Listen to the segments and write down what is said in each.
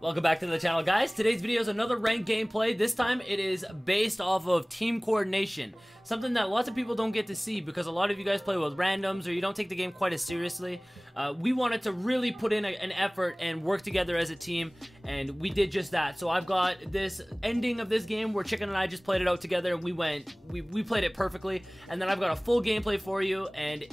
Welcome back to the channel, guys. Today's video is another ranked gameplay. This time, it is based off of team coordination. Something that lots of people don't get to see because a lot of you guys play with randoms or you don't take the game quite as seriously. Uh, we wanted to really put in a, an effort and work together as a team, and we did just that. So I've got this ending of this game where Chicken and I just played it out together, and we went, we, we played it perfectly. And then I've got a full gameplay for you, and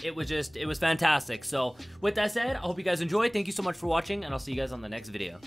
it was just, it was fantastic. So with that said, I hope you guys enjoyed. Thank you so much for watching, and I'll see you guys on the next video.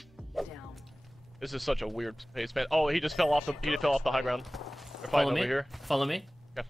This is such a weird pace, man. Oh, he just fell off the he just fell off the high ground. They're Follow fighting me. over here. Follow me. Okay.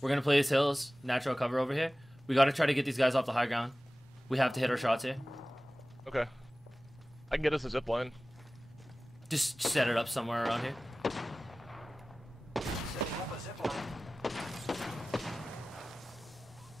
We're gonna play these hills, natural cover over here. We gotta try to get these guys off the high ground. We have to hit our shots here. Okay. I can get us a zip line. Just set it up somewhere around here.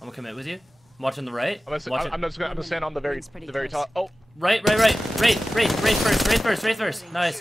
I'm gonna commit with you. I'm watching the right. I'm gonna, Watching- I'm, I'm just gonna, I'm gonna stand on the very Ring's pretty the very top. Oh, Right, right, right. Wraith, Wraith, Wraith first, Wraith first, Wraith first. Nice.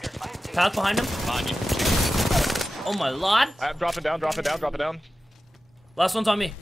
Path behind him. Behind you. Oh my lord. I'm dropping down, dropping down, dropping down. Last one's on me.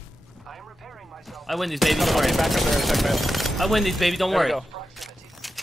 I win these, baby. Don't worry. Back up there, a sec, man. I win these, baby. Don't There worry.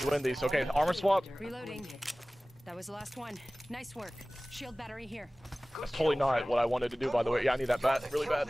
You win these. Okay, armor swap. Reloading. That was the last one. Nice work. Shield battery here. That's totally not what I wanted to do, by the way. Yeah, I need that bat really bad.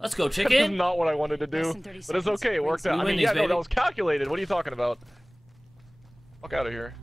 Let's go, This is chicken. not what I wanted to do, but it's okay. It worked out. I win mean, these, yeah, no, baby. that was calculated. What are you talking about? Fuck out of here.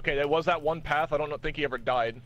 Okay, there was that one path. I don't think he ever died.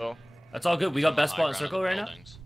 So, That's all good. We got best High spot in circle in right now. buildings.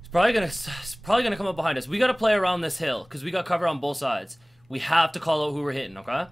It's probably gonna it's probably gonna come up behind us. We gotta play around this hill because we got cover on both sides. We have to call out who we're hitting. Okay.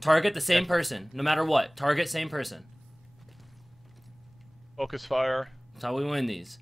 Target the same person, no matter what. Target same person. focus fire. That's how we win these.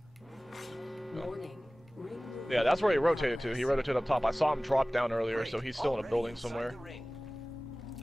Yeah, that's where he rotated to. He rotated up top. I saw him drop down earlier, so he's still in a building somewhere.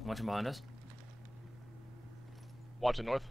Watching behind us. Watch Watching north.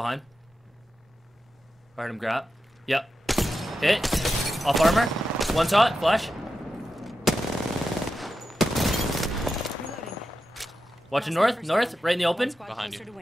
Behind. I heard him grab. Yep. Hit. Off armor. One shot. Flash. Reloading. Watching Last north. North. Right in the open. One Behind you. to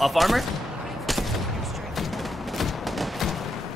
Off armor. one.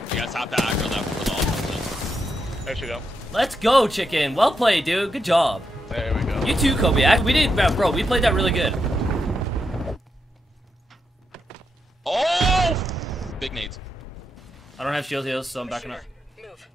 You guys have to aggro that before the all comes. There she go. Let's go, chicken. Well played, dude. Good job. There we go. You too, Kobi. We did, bro. We played that really good. Oh! Big nades. I don't have shield heals, so I'm backing up. Move.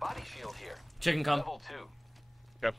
Body shield here. Chicken, come. Level two. Okay.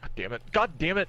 God damn it. God damn it.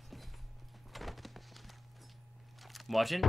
I'm watching.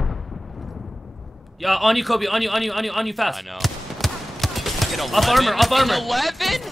Yeah, on you, Kobi. On you, on you, on you, on you, fast. I know. I get 11 Off armor, off armor. 11? Ready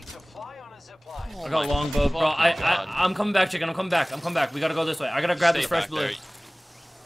to fly on a zip line. Oh I got a longbow, bro. I, fucking I, God. I'm coming back, chicken. I'm coming back. I'm coming back. We gotta go this way. I gotta grab Stay this fresh blue. there.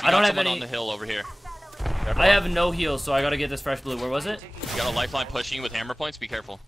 I don't have someone any. on the hill over here. I have no heals, so I gotta get this fresh blue. Where was it? You got a lifeline pushing you with hammer points. Be careful.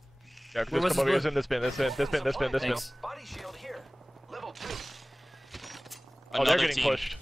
Yeah, Where just was come over this here. in this bin, this bin, this bin, this bin, this bin. Body shield here. Level two. Oh, they're getting team. pushed.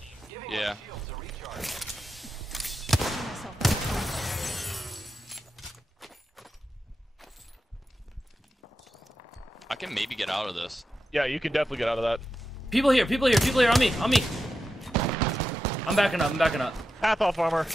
Yeah. my shields a recharge. I can maybe get out of this. Yeah, you can definitely get out of that. People here. People here. People here. On me. On me. I'm backing up. I'm backing up. Path off armor.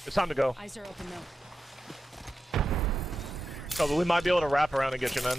Healing up. It's time to go. Eyes are open though. Oh, but we might be able to wrap around and get you, man.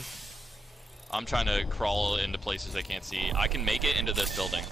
I'm trying to crawl into places I can't see. I can make it into this building.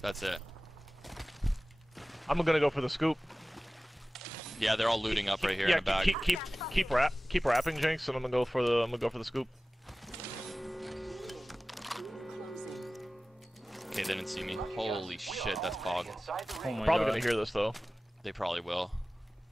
That's it. I'm gonna go for the scoop. Yeah, they're all looting up right here yeah, in the back. keep keep keep wrap keep wrapping, Jinx, and I'm gonna go for the I'm gonna go for the scoop. Okay, they didn't see me. Holy shit, that's fog. Inside the Oh ring. my Probably god. gonna hear this though. They probably will.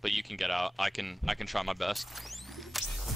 But you can get out. I can I can try my best.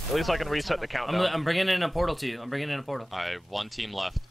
At least I can reset the I'm, countdown. I'm bringing in a portal to you. I'm bringing in a portal. Alright, one team left.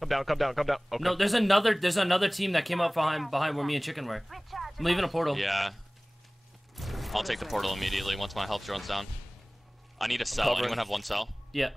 Come down, come down, come down. Okay. No, there's another. There's another team that came up behind behind where me and Chicken were. I'm leaving a portal. Yeah. I'll take the portal immediately once my health runs down. I need a cell. Covering. Anyone have one cell? Yeah.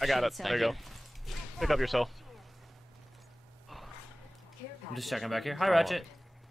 I got it. Shield There you go. Pick up yourself. I'm just checking back here. Hi, Ratchet.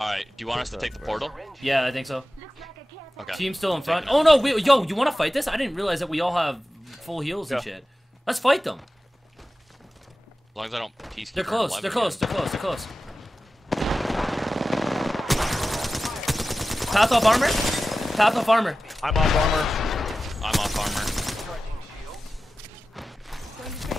Alright, do you want us to take the portal? Yeah, I think so. Okay. Team still in front. Oh no, we, yo, you want to fight this? I didn't realize that we all have full heals and Yeah. shit. Let's fight them. As long as I don't peacekeeper. They're close. They're close. They're close. They're close. Path off armor. Path off armor. I'm off armor. I'm off armor.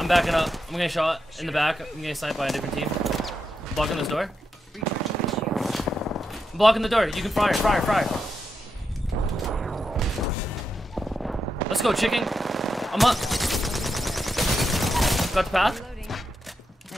I'm backing up. I'm getting shot in the back. I'm getting sniped by a different team. Blocking this door. Recharging my shields. I'm blocking the door. You can fry her, fry fire, fire, fire. Let's go, chicken. I'm up. Got the path.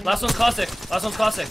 Last one's caustic. Last one's caustic.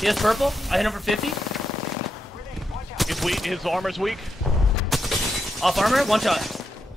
He has purple. I hit him for 50. He's weak. His armor's weak. Off armor, one shot.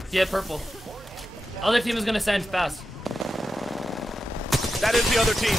He had purple. Other team is gonna send fast. That is the other team.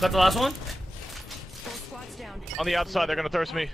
Got the last one. Full squad's down. On the outside, they're gonna thirst me.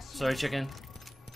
Sorry, chicken.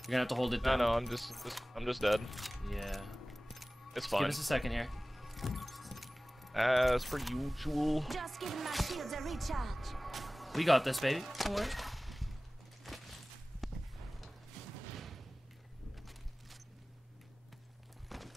You're gonna have to hold it No, down. no, I'm just, just I'm just dead. Yeah. It's fine. Give us a second here. Ah, as per usual. Just giving my shields a recharge. We got this, baby. Don't worry.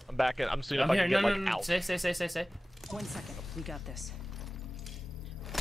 I'm back in. I'm seeing I'm if I here. can No, get no, like no, no. out. Stay, stay, stay, stay, stay. One second. We got this.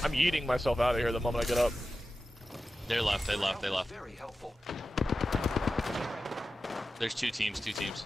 I'm yeeting myself out of here the moment I get up. They're left. They left. They left. Very helpful. There's two teams. Two teams.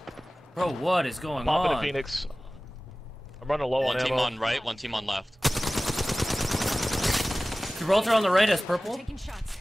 Bro, what is going Popping a on? Phoenix. I'm running low One on team on right. One team on left. Gibraltar on the right has purple. Taking shots.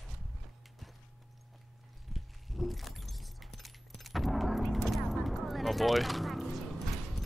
Oh boy.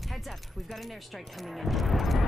Heads up. We've got an airstrike coming in.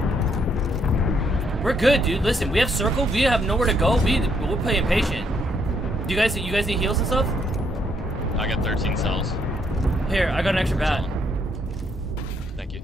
We're good, dude. Listen, we have circle. We have nowhere to go. We we're playing patient. Do you guys you guys need heals and stuff? I got 13 cells. Here, I got an extra bat. Thank you.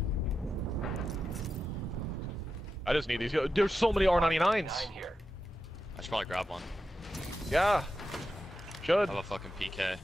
I just need these. There's so many R99s. Nine here. I should probably grab one. Yeah. Should. I have a fucking PK.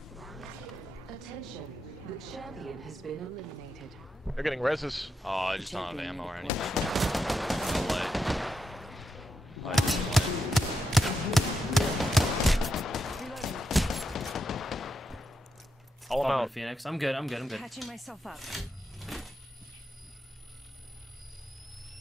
Attention, the champion has been eliminated. They're getting reses. Oh, I just don't have ammo or anything. No light. Oh, I just need light. Reloading. All I'm out. Phoenix. I'm good. I'm good. I'm good. Patching myself up.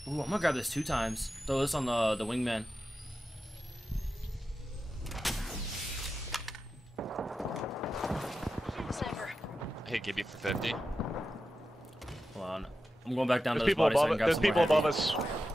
Ooh, I'm gonna grab this two times. Throw this on the the wingman. Sniper. I hit Gibby for 50. Hold on. I'm going back down There's to this people body I above can it. grab There's some people more above heavy. us.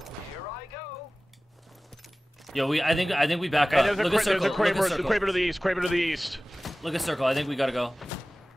Here I. Yo, we. I think. I think we back Hey, up. there's a, Look cra- at there's circle. a Look at circle. Kraber to the east. Kraber to the east. Look at circle. I think we gotta go.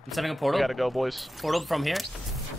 I'm setting a We portal. gotta go, boys. Portal from here.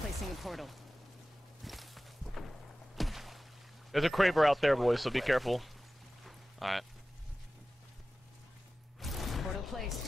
Placing a portal. There's a Kraber out there, boys, so be careful. Alright. Portal placed.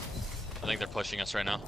I think they're pushing us right now.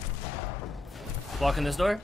Blocking this door.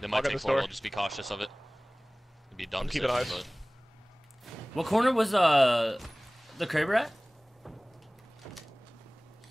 They might Log take this portal. door. Just be cautious of it. It'd be dumb I'm keeping decision, eyes. What corner was uh the Kraber at?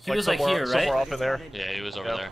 He was like somewhere, here, somewhere right? in there. Yeah, he was over Yep. there.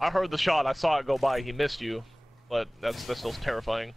I heard the shot. I saw it go by. He missed you, but that's that's still terrifying.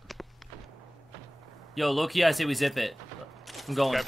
Yo, Loki, I say we zip it. I'm going. Okay.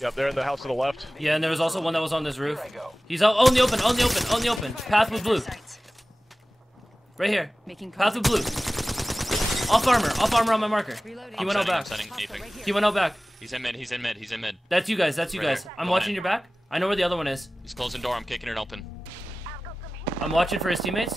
Yep, they're in the house to the left. Yeah, and there was also one that was on this roof. Here I go. He's out. In the open. On the open. On the open. Path with blue. Sights. Right here. Making Path with contact. blue. Off armor. Off armor on my marker. Reloading. He went out back. setting, Hostile Ethan. right. He went out back. He's in mid, he's in mid, he's in mid. That's you guys. That's you Right guys. here. I'm Go watching in. your back. I know where the other one is. He's closing door, I'm kicking it open. I'm watching for his teammates.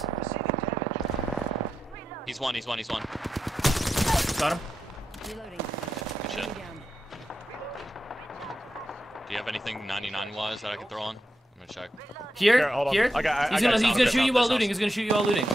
He's one, he's one, he's one. Got him. Reloading. Good shit. Do you have anything 99 wise that I can throw on? I'm gonna check. Here. Here. Here. I got- I- he's I gonna. he's gonna shoot you This while house. looting. He's gonna shoot you while looting.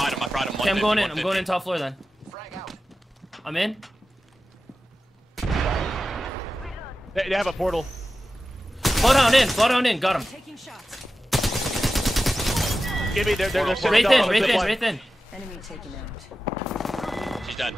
I fried him, I fried him. Okay, I'm going in. I'm going in top floor then. Frag out. I'm in. They, they have a portal. Bloodhound in. Bloodhound in. Got him. Taking shots. Give me. They're, they're, they're sitting Right down then. on the Right zip then. line. Right then. Enemy taken out. She's done.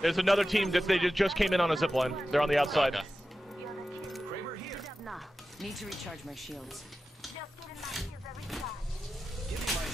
There's another team that they ju- just came in on a zip line. They're on the outside. Okay. Need to recharge my shields. Give me my shield to recharge.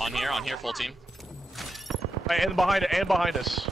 On here, on here, full team. And behind it, and behind us.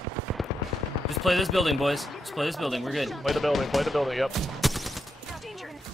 Just play this building, boys. Just play this building. We're good. Play the building. Play the building. Yep.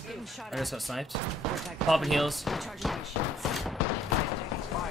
Getting shot I at. just got sniped. Attack. Popping heals. Recharging my shields.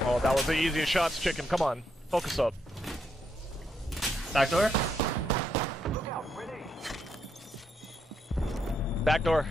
Oh, that was the easiest shots, chicken. Come on, focus up. Back door. Look out. Back door.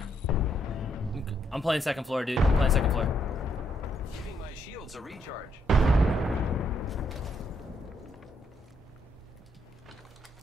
I'm playing second floor, dude. I'm playing second floor. Giving my shields a recharge.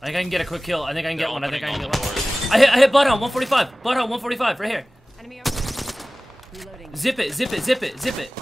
I think I can get a quick kill. I think I can They're get one. I think I can get one. doors. I hit, I hit Bloodhound 145. Bloodhound 145 right here. Enemy over. Reloading. Zip it, zip it, zip it, zip it.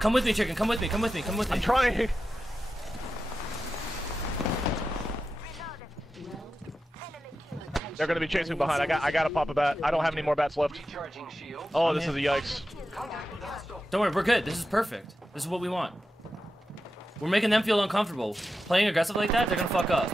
Come with me, chicken. Come with me. Come with me. Come with me. I'm trying. They're gonna be chasing behind. I got. I gotta pop a bat. I don't have any more bats left. Recharging shield. Oh, this is a yikes. Contact with hostile. Don't worry, we're good. This is perfect. This is what we want. We're making them feel uncomfortable. Playing aggressive like that, they're gonna fuck up.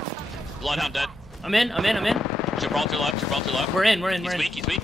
Bloodhound dead. I'm in. I'm in. I'm in. Gibraltar left. Gibraltar left. We're in. We're in. He's We're in. weak. He's weak.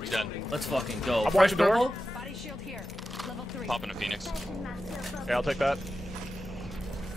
He's dead. Let's fucking go. I'm Fresh purple. Body shield here. Level three. Popping a phoenix. Yeah, I'll take that.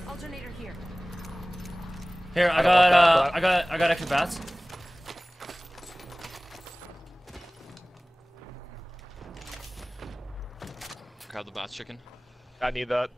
Alternator here. Here, I I got. that, Uh, I got. I got extra bats. Grab the bats chicken. I need that.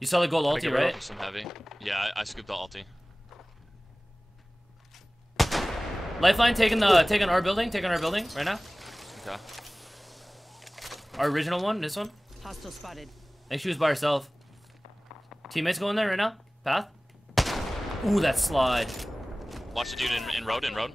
You saw the gold Make ulti, right? Some heavy. Yeah, I, I scooped the ulti. Lifeline taking the taking our building, taking our building right now. Okay. Our original one, this one. Hostile spotted. I think she was by herself. Teammates going there right now. Path. Ooh, that slide. Watch the dude in, in road. In road.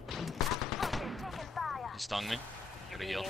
He stung me. Got a heal.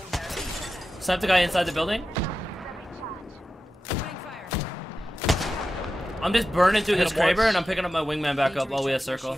Sniped the guy inside the building. I'm just burning through Hit his. Kraber and I'm picking up my wingman back up to while we have recharge circle.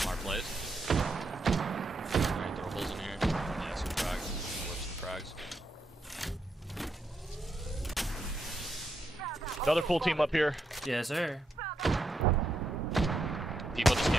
Smart plays. Alright, throw holes in here. Yeah, some frags. Whip some frags. Another full team up here. Yes, sir. People just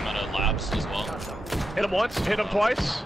came out of labs as well. Hit him once. Hit him twice.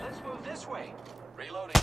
Let's move this way. Reloading.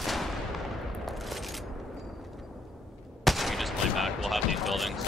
We can just play back. We'll have these buildings.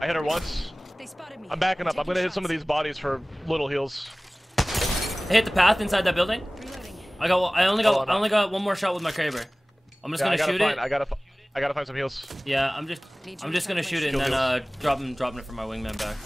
I hit her once. They spotted me. I'm backing up. I'm gonna hit some of these bodies for little heals. I hit the path inside that building. Reloading. I got. I only got. Oh, no. I only got one more shot with my Kraber. I'm just Yeah, gonna shoot find. it. I gotta. I gotta find some heals. Yeah, I'm just. I'm just gonna shoot it and then shield. uh, dropping dropping it for my wingman back.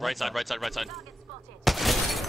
Getting shot at. Right side, right side, right side.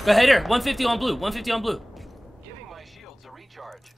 Go ahead here. 150 on blue. 150 on blue. Giving my shields a recharge.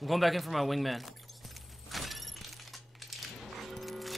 I'm going back in for my wingman.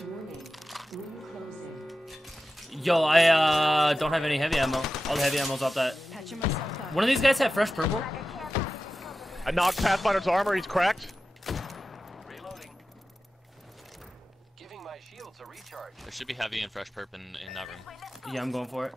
Warning. Ring closing. Yo, I uh don't have any heavy ammo. All the heavy ammo's off that. Patching myself up. One of these guys have fresh purple. I knocked Pathfinder's armor. He's cracked. Reloading. Giving my shields a recharge. There should be heavy and fresh perp in, in that room. Yeah, I'm going for it.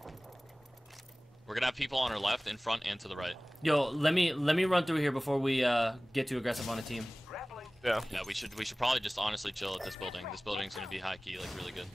We're gonna have people on our left, in front, and to the right. Yo, let me let me run through here before we uh get too aggressive on the team. Yeah. Yeah, we should we should probably just honestly chill at this building. This building's gonna be high key, like really good.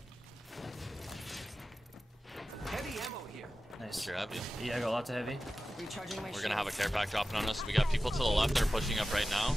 Heavy ammo here. Nice. Sure have you. Yeah, I got lots of heavy. Recharging my We're gonna have a care pack dropping on us. We got people to the left that are pushing up right now.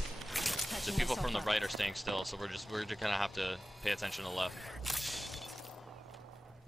The people from the right are staying still, so we're just we're just gonna have to pay attention to the left.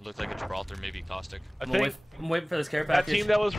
Looked like a Gibraltar, maybe caustic. I I'm, think wait, I'm waiting for this care package. that team that was.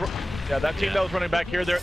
Yeah, that team Yeah. that was running back here. There.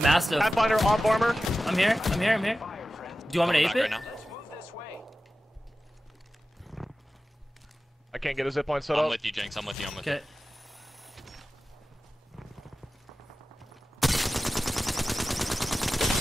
Mastiff. Pathfinder off armor. I'm here. I'm here. I'm here. Do you want me to Back ape right it? now. Let's move this way. I can't get a zip line set I'm up. with you, Jenks. I'm with you. I'm with Okay.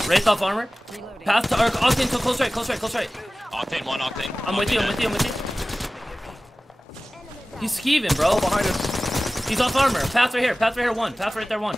Wraith off armor. Reloading. Path to arc. Octane to close right. Close right. Close right. You. Octane, one octane. I'm with you. I'm with you. I'm with you. He's skeeving, bro. Behind us. He's off armor. Path right here. Path right here. One. Path right there. One.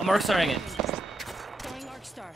I'm arc starring it. Throwing arc star.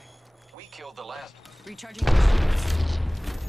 We killed the last. Recharging.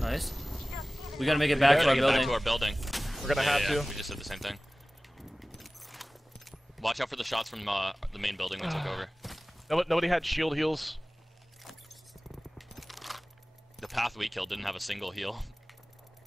Nice. We gotta make it back to our get back building. to our building. We're gonna Yeah, have yeah, to. We just did the same thing. Watch out for the shots from uh, the main building we took over. Nobody, nobody had shield heals. The path we killed didn't have a single heal.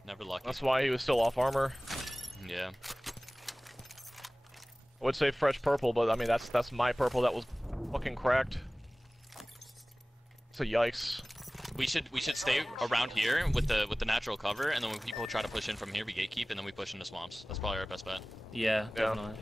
Never lucky. That's why he was still off armor. Yeah. I would say fresh purple, but I mean that's that's my purple that was fucking cracked. So yikes. We should we should stay around here with the with the natural cover, and then when people try to push in from here, we gatekeep, and then we push into swamps. That's probably our best bet. Yeah, Yeah. definitely.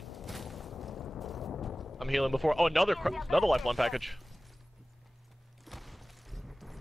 I'm healing before. Oh, another cr- another lifeline package.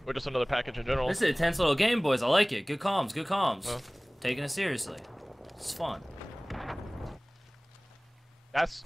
Or just another package in general. This is a tense little game, boys. I like it. Good comms, good comms. Huh? Taking it seriously. It's fun. That's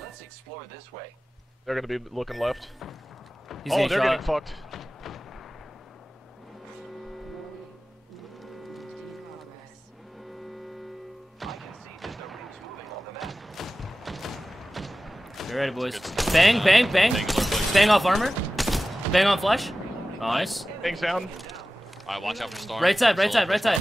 Let's explore this way. they're gonna be looking left. He's oh, they're shot. getting fucked. I can see that the ring's moving on the map. Get ready, boys. Bang, bang, bang. Bangles are pushing. Bang off armor. Bang on flesh. Nice. Things down. Alright, watch out for storm. Right side, right side, right side.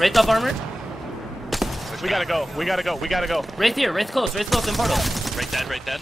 Wraith off armor. Push We back. gotta go. We gotta go. We gotta go. Wraith here, Wraith close, Wraith close in portal. Right dead, right dead.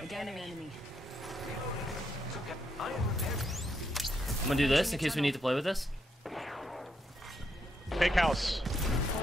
I down an enemy. I'm gonna do this in case we need to play with this. Big house.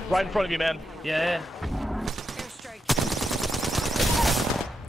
Right in front of you, man. Yeah, yeah. Airstrike.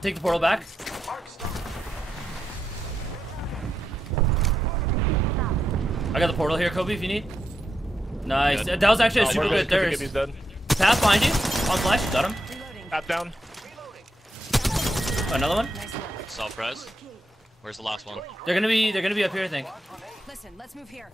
Take the portal back. I got the portal here, Kobi, if you need. Nice. Good. That was actually a Oh, super good good. 'cause thirst. Gibby's dead. Path behind you. On flash. Got him. Reloading. Tap down. Another one. Nice work. Self res. Where's the last one? They're gonna be. They're gonna be up here, I think. Listen, let's move here.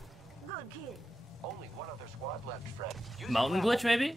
Good kid. Only one other squad left, Fred. Use Mountain glitch, maybe.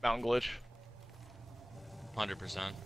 Mountain glitch. 100%.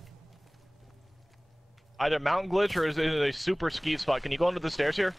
Either mountain glitch or is it a super ski spot? Can you go under the stairs here?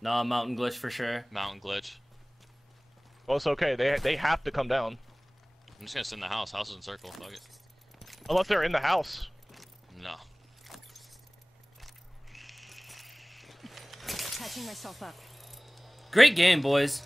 Nah, mountain glitch for sure. Mountain glitch. Well, it's okay. They they have to come down. I'm just gonna send the house. House is in circle. Fuck it. Unless they're in the house. No. Patching myself up. Great game, boys.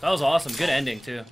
That was awesome. Good ending too.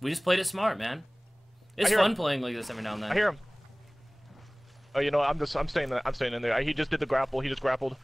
We just played it smart, man. It's fun him. playing like this every now and then. I hear him. Oh, you know, what, I'm just I'm staying there. I'm staying in there. He just did the grapple. He just grappled.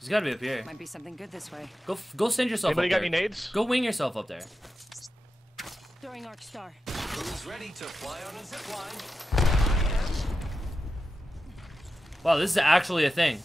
He's got to be up here. Might be something good this way. Go, f- go send yourself Anybody up got there. any nades? Go wing yourself up there. Throwing arc star. Who's ready to fly on a zip line? Wow, this is actually a thing,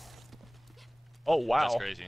Oh wow. That's crazy.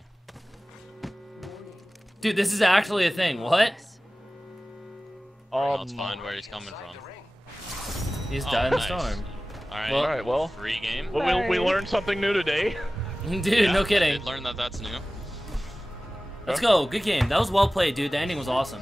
dude. This is actually a thing. What? Well, Um. let's find where he's coming from. He's Oh, died in the nice. storm. Alright. Well- All right. Well, Free game. well we, we learned something new today. dude, Yeah, no I kidding. did learn that that's new. Let's go. Good game. That was well played, dude. The ending was awesome.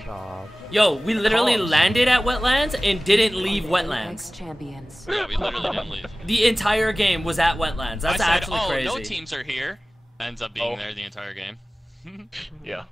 Yo, we literally landed at wetlands and didn't leave Apex wetlands. champions. Yeah, we literally didn't leave. The entire game was at wetlands. That's I said, actually oh, crazy. no teams are here. Ends up being Oh. there the entire game. Yeah.